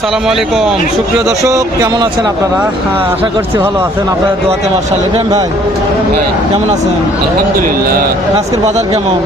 আসসালামু আলাইকুম। সুপ্রিয় দর্শক কেমন আছেন আপনারা? হ্যাঁ, আশা করছি ভালো আছেন। আপনাদের দোয়াতে মার্শাল ইব্রাহিম ভাই কেমন আছেন? আলহামদুলিল্লাহ। আজকের বাজার কেমন?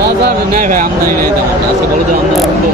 বাজার নাই ভাই আমদানি নাই তেমন। আজকে বড়দের আমদানি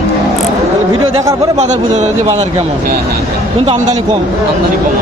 ভিডিও দেখার পরে বাজার বোঝা যায় যে বাজার কেমন। হ্যাঁ হ্যাঁ হ্যাঁ। কিন্তু আমদানি কম। আমদানি কম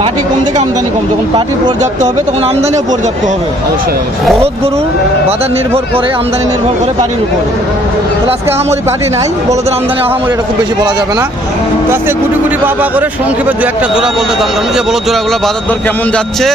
পার্টি কম থেকে আমদানি কম। যখন পার্টি পর্যাপ্ত হবে তখন আমদানিও পর্যাপ্ত হবে। অবশ্যই অবশ্যই। বলদ গরুর বাজার নির্ভর করে আমদানি নির্ভর করে পাটির উপর। তাহলে আজকে আহামরি পাটি নাই বলদের আমদানি আহামরি এটা খুব বেশি বলা যাবে না। তো আজকে গুটি গুটি পা পা করে সংক্ষেপে দু একটা জোড়া বলতে দাম দাম। যে বলদ জোড়াগুলো বাজার দর কেমন যাচ্ছে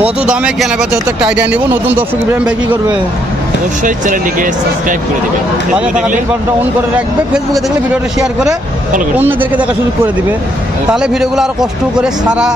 কত দামে কেনা বেচা হচ্ছে একটা আইডিয়া নিব। নতুন দর্শক ইব্রাহিম ভাই কি করবে? অবশ্যই চ্যানেলটিকে সাবস্ক্রাইব করে দিবেন। বাজার থাকা বেল বাটনটা অন করে রাখবে ফেসবুকে দেখলে ভিডিওটা শেয়ার করে অন্যদেরকে দেখা সুযোগ করে দিবে। তাহলে ভিডিওগুলো আরও কষ্ট করে সারা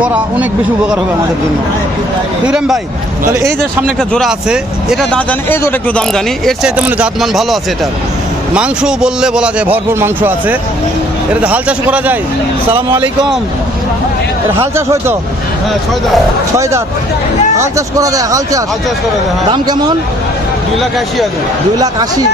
করা অনেক বেশি উপকার হবে আমাদের জন্য। ইব্রাহিম ভাই তাহলে এই যে সামনে একটা জোড়া আছে এটা না জানি এই জোড়া একটু দাম জানি। এর চাইতে মানে জাতমান ভালো আছে এটার। মাংস বললে বলা যায় ভরপুর মাংস আছে। এটা হাল চাষ করা যায়? সালামু আলাইকুম। এটা হাল চাষ হয়তো হ্যাঁ ছয় দাঁত। হাল চাষ করা যায় হাল চাষ। হাল চাষ করে হ্যাঁ। দাম কেমন? দুই লাখ আশি হাজার। দুই লাখ আশি।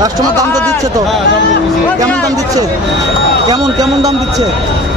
কাস্টমার দাম তো দিচ্ছে তো। হ্যাঁ কেমন দাম দিচ্ছে? কেমন কেমন দাম দিচ্ছে?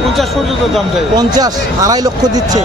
পঞ্চাশ পর্যন্ত দাম চাই পঞ্চাশ আড়াই লক্ষ দিচ্ছে।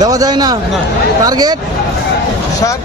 দেওয়া যায় না। টার্গেট ষাট।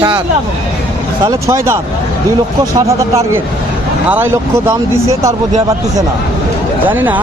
ষাট। তাহলে ছয় দাম দুই লক্ষ ষাট হাজার টার্গেট আড়াই লক্ষ দাম দিছে তারপর দেওয়া পারতেছে না। জানি না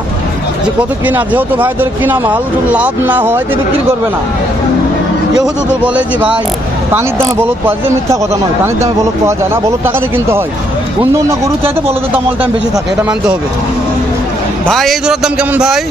যে কত কিনা। যেহেতু ভাই ধরে কিনা মাল লাভ না হয় তো বিক্রি করবে না। কেউ তো বলে যে ভাই পানির দামে বলদ পাওয়া যায়, মিথ্যা কথা নয়। পানির দামে বলদ পাওয়া যায় না, বলদ টাকাতে কিনতে হয়। অন্য অন্য গরু চাইতে বলদের দাম অল টাইম বেশি থাকে, এটা মানতে হবে। ভাই, এই জোড়ার দাম কেমন ভাই?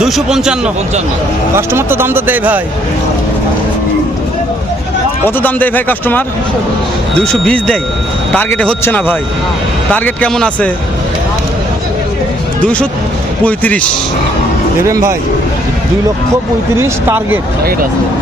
দুইশো পঞ্চান্ন। পঞ্চান্ন কাস্টমার তো দাম তো দেয় ভাই। কত দাম দেয় ভাই কাস্টমার দুইশো বিশ দেয়। টার্গেটে হচ্ছে না ভাই। টার্গেট কেমন আছে? দুইশো পঁয়ত্রিশ। দেবেন ভাই। দুই লক্ষ পঁয়ত্রিশ টার্গেট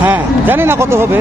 হ্যাঁ জানি না কত হবে।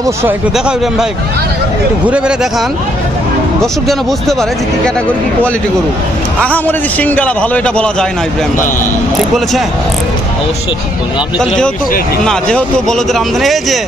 অবশ্যই একটু দেখা ইব্রাহিম ভাই। একটু ঘুরে বেড়ে দেখান। দর্শক যেন বুঝতে পারে যে কী ক্যাটাগরি কী কোয়ালিটি গরু। আহামরে যে সিঙ্গালা ভালো এটা বলা যায় না ইব্রাহিম ভাই। ঠিক বলেছে অবশ্যই ঠিক যেহেতু না যেহেতু বলদের আমদানি এই যে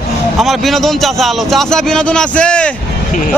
আমার বিনোদন চাচা আলো। চাচা বিনোদন আছে?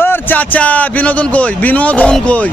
ওর চাচা বিনোদন কই? বিনোদন কই?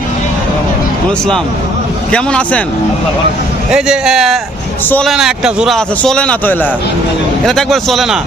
বুঝলাম কেমন আছেন? এই যে আহ, চলে না একটা জোড়া আছে চলে না তো এলা। এটা তো একবার চলে না।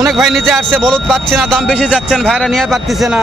অনেক ভাই নিচে আসছে বলদ পাচ্ছে না দাম বেশি যাচ্ছেন ভাইরা নিয়ে পারতেছে না।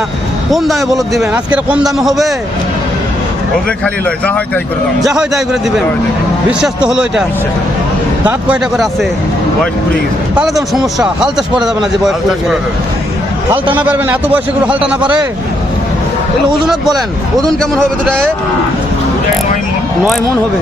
কোন দামে বলদ দিবেন? আজকে কম দামে হবে? খালি যা হয় তাই করে দিবেন। বিশ্বাস তো হলো এটা। দাঁত কয়টা করে আছে? তাহলে তো সমস্যা। হাল চাষ করা যাবে না যে বয়স হাল টানা পারবেন এত বয়সে করে হাল টানা পারে? ওজনত বলেন। ওজন কেমন হবে দুটায়? নয় মন হবে।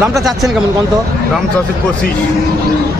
দামটা চাচ্ছেন কেমন কত? দাম চাচ্ছে পঁচিশ।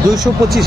দুইশো পঁচিশ।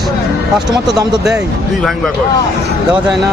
কাস্টমার তো দাম তো দেয়। দুই ভাঙবা করে দেওয়া যায় না?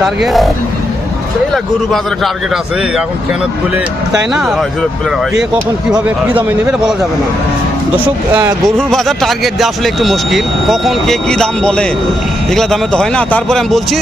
টার্গেট এইলা গরু বাজারে টার্গেট আছে এখন বলে তাই না? কে কখন কীভাবে কি দামে নেবে বলা যাবে না। দর্শক গরুর বাজার টার্গেট দেওয়া আসলে একটু মুশকিল। কখন কে কি দাম বলে এগুলো দামে তো হয় না। তারপরে আমি বলছি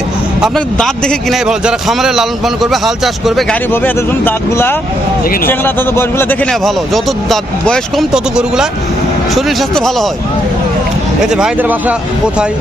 আপনাকে দাঁত দেখে কিনাই ভালো। যারা খামারে লালন পালন করবে হাল চাষ করবে গাড়ি ভাবে এদের জন্য দাঁতগুলা চেংড়া তাদের বয়সগুলো দেখে নেওয়া ভালো। যত দাঁত বয়স কম তত গরুগুলা শরীর স্বাস্থ্য ভালো হয়। এই যে ভাইদের বাসা কোথায়?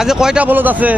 আজ কয়টা বলদ আছে?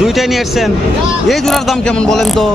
দুইটাই নিয়ে এসছেন এই জোড়ার দাম কেমন বলেন তো?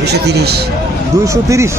দুশো তিরিশ। দুইশো তিরিশ?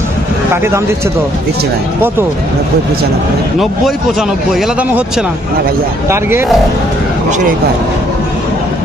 কাকে দাম দিচ্ছে তো? দিচ্ছে ভাই। কত? নব্বই পঁচানব্বই। নব্বই পঁচানব্বই। এলা দামে হচ্ছে না? না ভাইয়া। টার্গেট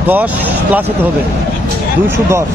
দুশো প্লাস হতে হবে। দুইশো দশ।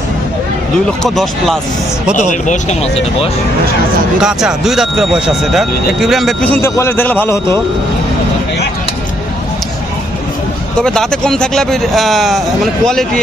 দুই লক্ষ দশ প্লাস হতে হবে। বয়স কেমন আছে এটা? বয়স? কাঁচা দুই দাঁত করে বয়স আছে এটা। একটু পিছন থেকে কোয়ালিটি দেখলে ভালো হতো। তবে দাঁতে কম থাকলে আপনি, মানে কোয়ালিটি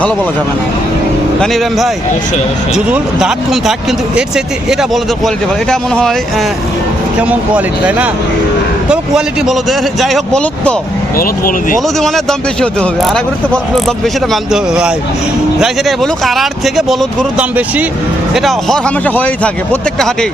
ভালো বলা যাবে না। তাই না ইব্রাহিম ভাই যদুল দাঁত কম থাক কিন্তু এর চাইতে এটা বলদের কোয়ালিটি ভালো। এটা মনে হয় কেমন কোয়ালিটি তাই না? তবে কোয়ালিটি বলদের যাই হোক বলদ তো। বলদ বলদি বলদ মানে দাম বেশি হতে হবে। আর গরুর তো বলদ দাম বেশিটা মানতে হবে ভাই। যাই সেটাই বলুক আর থেকে বলদ গরুর দাম বেশি এটা হর হামেশা হয়েই থাকে প্রত্যেকটা হাটেই।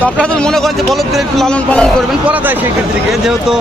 তো আপনারা তো মনে করেন যে বলদ গরু একটু লালন পালন করবেন করা যায় সেই ক্ষেত্রে যেহেতু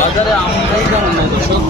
বাজারে আমদানি কেমন নাই দর্শক?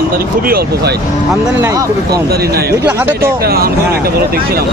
আমদানি খুবই অল্প ভাই। আমদানি নাই খুবই কম। আমদানি নাই। এগুলো হাটে তো আমদানি হ্যাঁ। একটা বড় দেখছিলাম।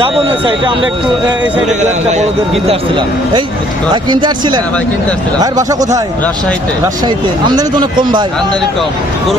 যাব না সাইডে আমরা একটু এই সাইডে একটা বড়দের কিনতে আসছিলাম। এই ভাই কিনতে আসছিলেন? হ্যাঁ ভাই কিনতে আসছিলাম। ভাইয়ের বাসা কোথায়? রাজশাহীতে। রাজশাহীতে। আমদানি তো অনেক কম ভাই। আমদানি কম।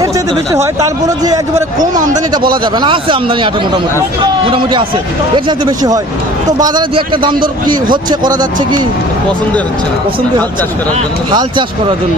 এর চাইতে বেশি হয় তারপরে যে একেবারে কম আমদানিটা বলা যাবে না আছে আমদানি আটে মোটামুটি। মোটামুটি আছে। এর চাইতে বেশি হয়। তো বাজারে দু একটা দাম দর কি হচ্ছে করা যাচ্ছে কি? পছন্দ হচ্ছে না। পছন্দ হাল চাষ করার জন্য। হাল চাষ করার জন্য।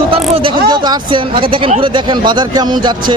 তো তারপরে দেখেন যেহেতু আসছেন আগে দেখেন ঘুরে দেখেন বাজার কেমন যাচ্ছে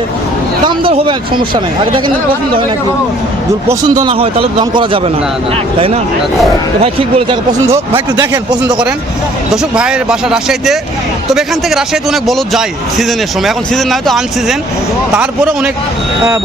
দাম দর হবে সমস্যা নেই। আগে দেখেন পছন্দ হয় নাকি। যদি পছন্দ না হয় তাহলে তো দাম করা যাবে না। তাই না? ভাই ঠিক বলেছে আগে পছন্দ হোক। ভাই একটু দেখেন পছন্দ করেন। দর্শক ভাইয়ের বাসা রাজশাহীতে। তবে এখান থেকে রাজশাহীতে অনেক বলদ যায় সিজনের সময়। এখন সিজন না হয়তো আনসিজন তারপরে অনেক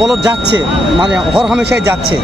বলদ যাচ্ছে। মানে হর হামেশাই যাচ্ছে।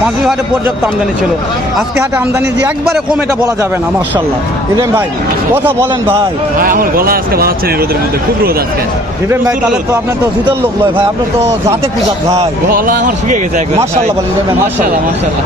পাঁচবি হাটে পর্যাপ্ত আমদানি ছিল। আজকে হাটে আমদানি যে একবারে কম এটা বলা যাবে না মার্শাল্লাহ ইব্রাহিম ভাই কথা বলেন ভাই। ভাই আমার গলা আজকে বাড়াচ্ছে না রোদের মধ্যে খুব রোদ আজকে। দিবেন ভাই তাহলে তো আপনার তো জুতার লোক লয় ভাই আপনার তো জাতে কুজাত ভাই। গলা আমার শুকিয়ে গেছে একদম মাশাআল্লাহ বলেন, দিবেন মাশাআল্লাহ মাশাআল্লাহ।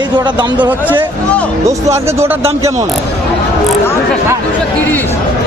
এই জোড়ার দাম দর হচ্ছে। দোস্ত আজকে জোড়ার দাম কেমন?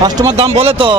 কাস্টমার দাম বলে তো।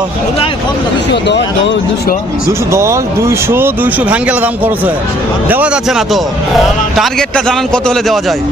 দুশো দশ দুইশো দুইশো ভ্যাঙ্গেলা দাম হয় দেওয়া যাচ্ছে না তো। টার্গেটটা জানান কত হলে দেওয়া যায়?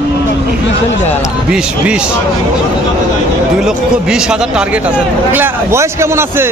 বিশ বিশ। দুই লক্ষ বিশ হাজার টার্গেট আছে। বয়স কেমন আছে?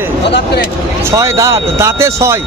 ছয় দাঁত দাঁতে ছয়।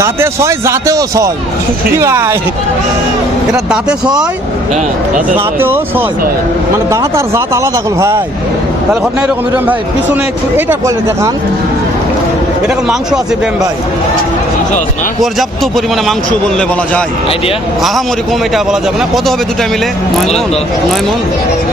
দাঁতে ছয় জাতেও ছয়। কি ভাই? এটা দাঁতে ছয় হ্যাঁ দাঁতেও ছয়। মানে দাঁত আর জাত আলাদা গেল ভাই। তাহলে ঘটনা এরকম ইব্রাহিম ভাই পিছনে একটু এইটা করলে দেখান। এটা এখন মাংস আছে ইব্রাহিম ভাই? পর্যাপ্ত পরিমাণে মাংস বললে বলা যায়। আইডিয়া? আহামরি কম এটা বলা যাবে না। কত হবে দুটা মিলে? নয় মন। নয় মন?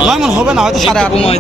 নয় মন হবে না হয়তো সাড়ে আট মন।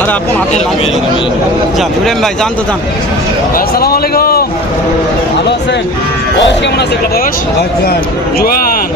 সাড়ে আট মন আট মন এরকম, এরকম, এরকম। যান ইব্রাহিম ভাই যান তো যান। আসসালামু আলাইকুম। ভালো আছেন? বয়স কেমন আছে এগুলো বয়স? জোয়ান।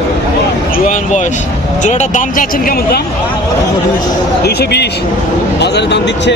জোয়ান বয়স। জোড়াটার দাম চাচ্ছেন কেমন দাম? দুইশো বিশ। বাজারে দাম দিচ্ছে?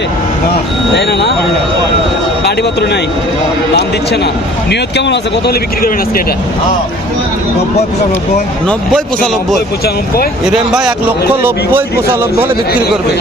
তাই না না। নাই দাম দিচ্ছে না। নিয়ত কেমন আছে? কত হলে বিক্রি করবেন আজকে এটা? নব্বই পঁচানব্বই। পঁচানব্বই। ভাই এক লক্ষ নব্বই পঁচানব্বই হলে বিক্রি করবে।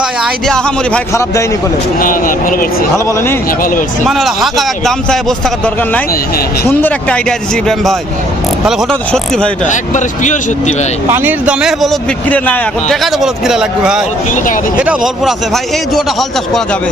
ভাই আইডিয়া আহামরি ভাই খারাপ দেয়নি বলে। না না ভালো বলছে। ভালো বলেনি? মানে ওরা হাঁকা এক দাম চায় বসে থাকার দরকার নাই। হ্যাঁ, হ্যাঁ, হ্যাঁ। সুন্দর একটা আইডিয়া দিচ্ছি ইব্রাহিম ভাই। তাহলে ঘটনা সত্যি ভাই এটা। একবারে পিওর সত্যি ভাই। পানির দামে বলদ বিক্রি নাই এখন হ্যাঁ। টাকাতে বলদ কিনা লাগবে ভাই। টাকা এটাও ভরপুর আছে ভাই এই জোটা হাল চাষ করা যাবে।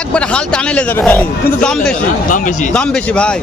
একবারে হাল টানেলে যাবে খালি কিন্তু দাম বেশি। দাম বেশি। দাম বেশি। ভাই।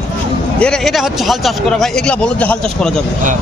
এটা এটা হচ্ছে হাল চাষ করা ভাই এগুলা বলদ যে হাল চাষ করা যাবে। হ্যাঁ।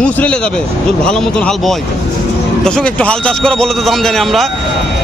মুসরেলে যাবে যদি ভালো মতন হাল বয়। দর্শক একটু হাল চাষ করে বলে তো দাম জানি আমরা।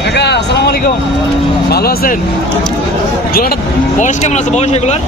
কাকা আসসালামু আলাইকুম। ভালো আছেন? জোড়াটা বয়স কেমন আছে? বয়স এগুলার?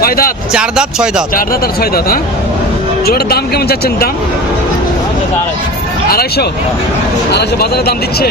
ছয় দাঁত। চার দাঁত ছয় দাঁত। চার দাঁত আর ছয় দাঁত হ্যাঁ? জোড়াটার দাম কেমন চাচ্ছেন? দাম? আড়াইশো? আড়াইশো বাজারে দাম দিচ্ছে?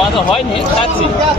বাজার হয়নি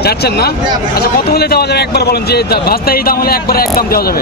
চাচ্ছেন না? আচ্ছা কত হলে দেওয়া যাবে? একবার বলেন যে ভাস্তা এই দাম হলে একবারে এক দাম দেওয়া যাবে।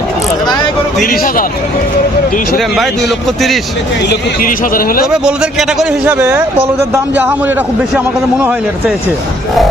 তিরিশ হাজার। দুইশো ভাই দুই লক্ষ তিরিশ। দুই লক্ষ তিরিশ হাজার হলে? তবে বলদের ক্যাটাগরি হিসাবে বলদের দাম যে আহামরি এটা খুব বেশি আমার কাছে মনে হয়নি এটা চেয়েছে।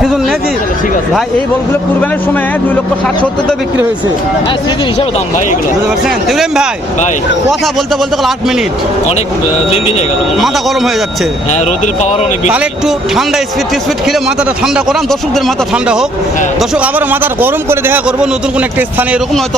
কিন্তু নেজি ঠিক আছে। ভাই এই বলগুলো কুরবানের সময় দুই লক্ষ ষাট সত্তর তো বিক্রি হয়েছে। হ্যাঁ সিজন হিসাবে দাম ভাই এগুলো। বুঝতে পারছেন? ভাই ভাই। কথা বলতে বলতে গেল আট মিনিট। অনেক লেন্দি হয়ে গেল। মাথা গরম হয়ে যাচ্ছে। হ্যাঁ রোদের পাওয়ার অনেক তাহলে একটু ঠান্ডা স্পিড স্পিড খেলে মাথাটা ঠান্ডা করান দর্শকদের মাথা ঠান্ডা হোক। হ্যাঁ। দর্শক আবার মাথার গরম করে দেখা করব নতুন কোন একটা স্থানে এরকম হয়তো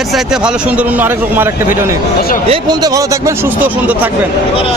এর চাইতে ভালো সুন্দর অন্য আরেক রকম আরেকটা ভিডিও নেই। এই পর্যন্ত ভালো থাকবেন সুস্থ সুন্দর থাকবেন।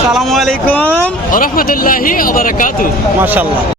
সালামু আলাইকুম। রহমতুল্লাহি আবার মাশাল্লাহ